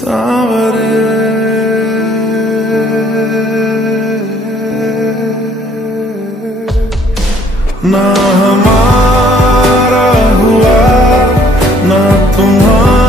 सावरे ना हमारा हुआ ना तुम्हारा